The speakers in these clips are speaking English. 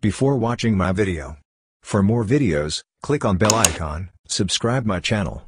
Before watching my video. For more videos, click on bell icon, subscribe my channel.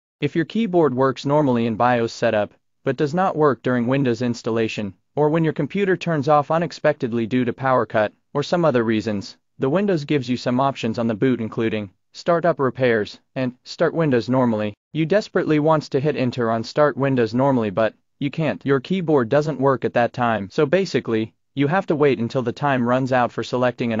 If your keyboard works normally in BIOS setup, but does not work during Windows installation, or when your computer turns off unexpectedly due to power cut, or some other reasons, the Windows gives you some options on the boot including Start up repairs, and Start Windows normally. You desperately wants to hit enter on Start Windows normally but, you can't. Your keyboard doesn't work at that time. So basically, you have to wait until the time runs out for selecting an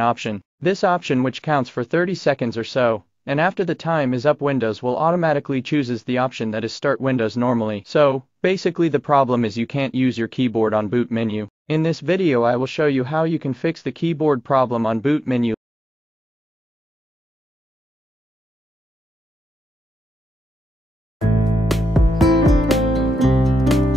option. This option which counts for 30 seconds or so, and after the time is up Windows will automatically chooses the option that is start Windows normally. So, basically the problem is you can't use your keyboard on boot menu. In this video I will show you how you can fix the keyboard problem on boot menu.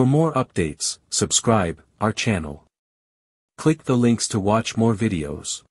For more updates, subscribe our channel. Click the links to watch more videos.